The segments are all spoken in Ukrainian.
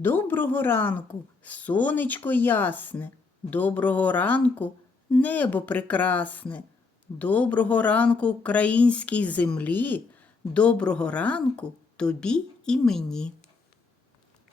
Доброго ранку, сонечко ясне, доброго ранку, небо прекрасне, доброго ранку українській землі, доброго ранку тобі і мені.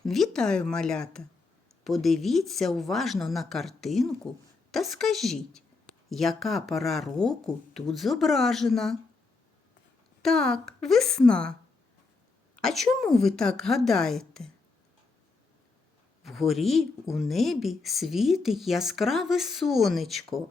Вітаю, малята! Подивіться уважно на картинку та скажіть, яка пора року тут зображена? Так, весна. А чому ви так гадаєте? Вгорі у небі світить яскраве сонечко,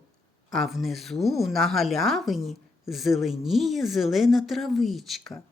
а внизу на галявині зеленіє зелена травичка.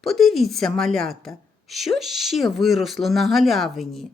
Подивіться, малята, що ще виросло на галявині?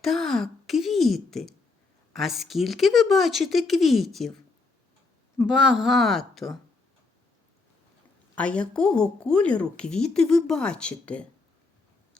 Так, квіти. А скільки ви бачите квітів? Багато. А якого кольору квіти ви бачите?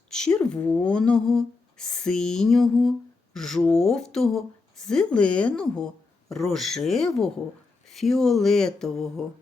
Червоного, синього, жовтого, зеленого, рожевого, фіолетового.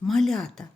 Малята,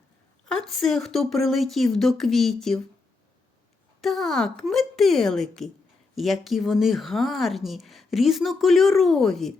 а це хто прилетів до квітів? Так, метелики, які вони гарні, різнокольорові.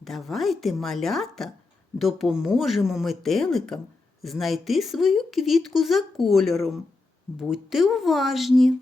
Давайте, малята, допоможемо метеликам знайти свою квітку за кольором. Будьте уважні.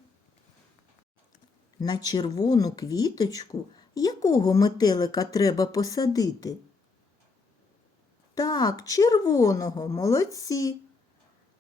На червону квіточку якого метелика треба посадити? Так, червоного, молодці.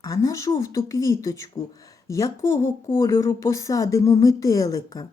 А на жовту квіточку якого кольору посадимо метелика?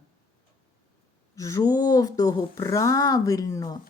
Жовтого, правильно.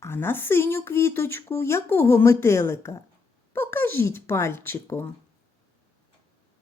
А на синю квіточку якого метелика? Покажіть пальчиком.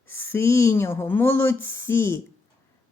Синього, молодці.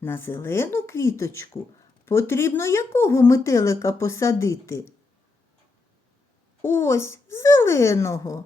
На зелену квіточку потрібно якого метелика посадити? Ось зеленого.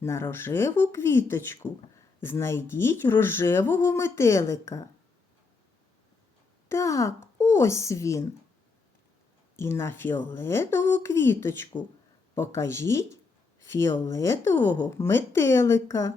На рожеву квіточку знайдіть рожевого метелика. Так, ось він. І на фіолетову квіточку покажіть фіолетового метелика.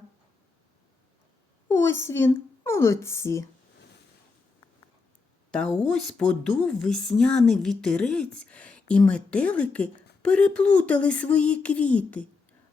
Ось він, молодці. Та ось подув весняний вітерець, і метелики переплутали свої квіти.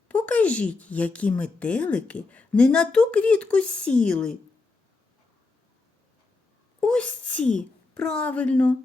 Покажіть, які метелики не на ту квітку сіли. Ось ці, правильно.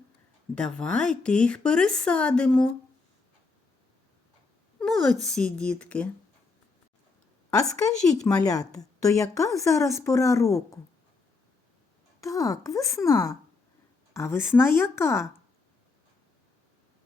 Давайте їх пересадимо. Молодці, дітки. А скажіть, малята, то яка зараз пора року? Так, весна. А весна яка?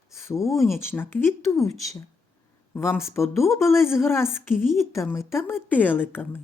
Сонячна, квітуча. Вам сподобалась гра з квітами та метеликами?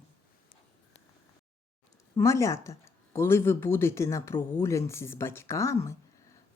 Малята, коли ви будете на прогулянці з батьками,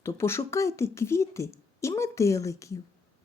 то пошукайте квіти і метеликів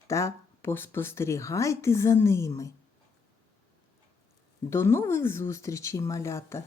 та поспостерігайте за ними. До нових зустрічей, малята!